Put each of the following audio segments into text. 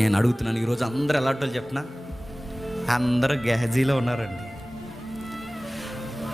నేను అడుగుతున్నాను ఈరోజు అందరు ఎలాంటి వాళ్ళు చెప్పినా? అందరూ గెహజీలో ఉన్నారండి.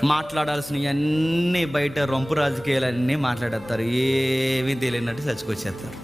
మాట్లాడాల్సినవి అన్నీ బయట రొంపు రాజకీయాలు అన్నీ మాట్లాడేస్తారు ఏమీ తెలియనట్టు చచ్చికొచ్చేస్తారు.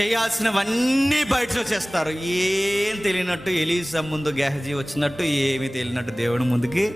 చేయాల్సినవన్నీ బయట వచ్చేస్తారు ఏం తెలియనట్టు ఎలీసా ముందు గెహజీ వచ్చినట్టు ఏమీ తెలియనట్టు దేవుడి ముందుకి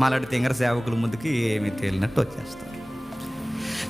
మాలాంటి తింగర సేవకుల ముందుకి ఏమీ తెలియనట్టు వచ్చేస్తారు.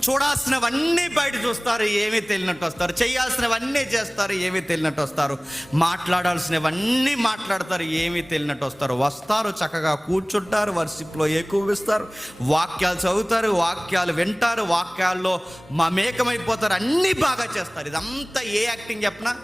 చూడాల్సినవన్నీ బయట చూస్తారు ఏమీ తెలియనట్టు వస్తారు. చేయాల్సినవన్నీ చేస్తారు ఏమీ తెలియనట్టు వస్తారు. మాట్లాడాల్సినవన్నీ మాట్లాడతారు ఏమీ తెలియనట్టు వస్తారు. వస్తారు చక్కగా కూర్చుంటారు వర్షిప్లో ఎక్కువిస్తారు వాక్యాలు చదువుతారు వాక్యాలు వింటారు వాక్యాల్లో మమేకమైపోతారు అన్నీ బాగా చేస్తారు. ఇదంతా ఏ యాక్టింగ్ చెప్పనా?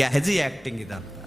గహజీ యాక్టింగ్ ఇదంతా.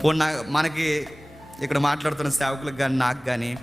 పోనా మనకి ఇక్కడ మాట్లాడుతున్న సేవకులకు కానీ నాకు కానీ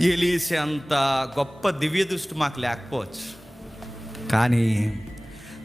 ఎలీసే అంత గొప్ప దివ్య దృష్టి మాకు లేకపోవచ్చు. కానీ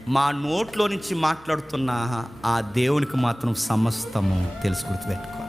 మా నోట్లో నుంచి మాట్లాడుతున్న ఆ దేవునికి మాత్రం సమస్తము తెలుసు గుర్తుపెట్టుకోండి.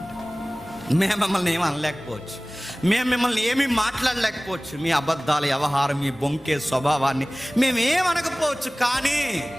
మేము మిమ్మల్ని ఏమి అనలేకపోవచ్చు. మేము మిమ్మల్ని ఏమీ మాట్లాడలేకపోవచ్చు. మీ అబద్ధాల వ్యవహారం మీ బొంకే స్వభావాన్ని మేము ఏమనకపోవచ్చు అనకపోవచ్చు. కానీ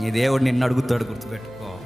నీ దేవుడు నిన్ను అడుగుతాడు గుర్తుపెట్టుకో.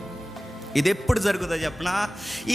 ఇది ఎప్పుడు జరుగుతుందో చెప్పనా?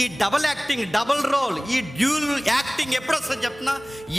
ఈ డబల్ యాక్టింగ్ డబల్ రోల్ ఈ డ్యూల్ యాక్టింగ్ ఎప్పుడు వస్తుంది చెప్పనా?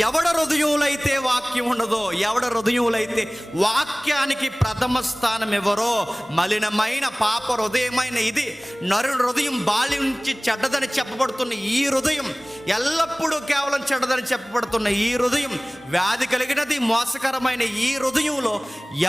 ఎవడ హృదయంలో అయితే వాక్యం ఉండదో ఎవడ హృదయంలో అయితే వాక్యానికి ప్రథమ స్థానం ఎవరో మలినమైన పాప హృదయమైన ఇది నరుడు హృదయం బాలించి చెడ్డదని చెప్పబడుతున్న ఈ హృదయం ఎల్లప్పుడూ కేవలం చెడ్డదని చెప్పబడుతున్న ఈ హృదయం వ్యాధి కలిగినది మోసకరమైన ఈ హృదయంలో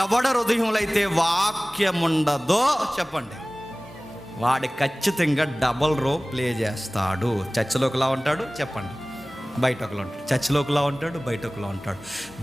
ఎవడ హృదయంలో అయితే వాక్యం ఉండదో చెప్పండి. వాడు ఖచ్చితంగా డబల్ రో ప్లే చేస్తాడు. చర్చిలో ఒకలా ఉంటాడు? చెప్పండి. బయట ఒకలా ఉంటాడు. చర్చిలో ఒకలా ఉంటాడు? బయట ఒకలా ఉంటాడు.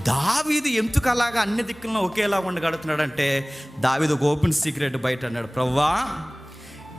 దావీదు ఎందుకు అలాగా అన్ని దిక్కులను ఒకేలా ఉండగలుగుతున్నాడంటే దావీదు ఒక ఓపెన్ సీక్రెట్ బయట అన్నాడు ప్రవ్వా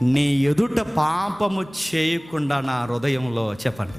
నీ ఎదుట పాపము చేయకుండా నా హృదయంలో చెప్పండి.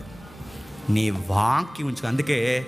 నీ వాక్యం ఉంచు అందుకే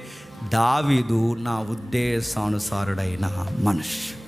దావీదు నా ఉద్దేశానుసారుడైన మనిషి.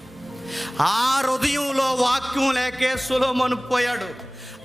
ఆ హృదయంలో వాక్యం లేకే సులోమను పోయాడు.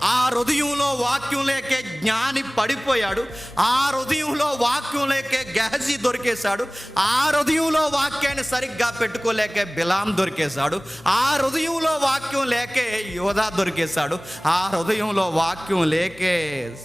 ఆ హృదయంలో వాక్యం లేకే జ్ఞాని పడిపోయాడు. ఆ హృదయంలో వాక్యం లేకే గహజీ దొరికేశాడు. ఆ హృదయంలో వాక్యాన్ని సరిగ్గా పెట్టుకోలేకే బిలాం దొరికేశాడు. ఆ హృదయంలో వాక్యం లేకే యోధా దొరికేశాడు. ఆ హృదయంలో వాక్యం లేకే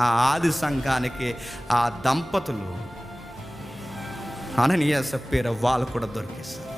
ఆ ఆది సంఘానికి ఆ దంపతులు అననీయ సప్పేర వాళ్ళు కూడా దొరికేశారు.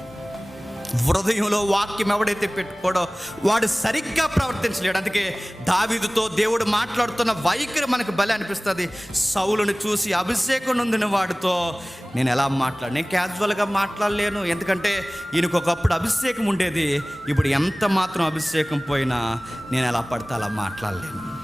హృదయంలో వాక్యం ఎవడైతే పెట్టుకోడో వాడు సరిగ్గా ప్రవర్తించలేడు. అందుకే దావిదుతో దేవుడు మాట్లాడుతున్న వైఖరి మనకు బలి అనిపిస్తుంది. సౌలును చూసి అభిషేకం నొందిన వాడితో నేను ఎలా మాట్లాడు నేను క్యాజువల్గా మాట్లాడలేను. ఎందుకంటే ఈయనకు ఒకప్పుడు అభిషేకం ఉండేది. ఇప్పుడు ఎంత మాత్రం అభిషేకం పోయినా నేను ఎలా పడితే అలా మాట్లాడలేను.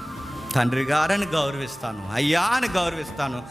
తండ్రి గారని గౌరవిస్తాను అయ్యా అని గౌరవిస్తాను.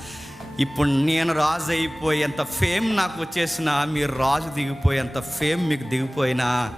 ఇప్పుడు నేను రాజు అయిపోయేంత ఫేమ్ నాకు వచ్చేసిన మీరు రాజు దిగిపోయేంత ఫేమ్ మీకు దిగిపోయినా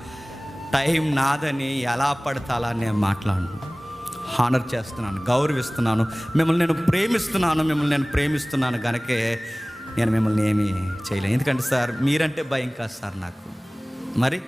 టైం నాదని ఎలా పడతాలా నేను మాట్లాడను. హానర్ చేస్తున్నాను గౌరవిస్తున్నాను. మిమ్మల్ని నేను ప్రేమిస్తున్నాను మిమ్మల్ని నేను ప్రేమిస్తున్నాను కనుకే నేను మిమ్మల్ని ఏమీ చేయలేను. ఎందుకంటే సార్ మీరంటే భయం కాదు సార్ నాకు. మరి?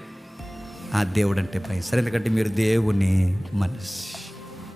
ఆ దేవుడు అంటే భయం సార్ ఎందుకంటే మీరు దేవుని మనిషి.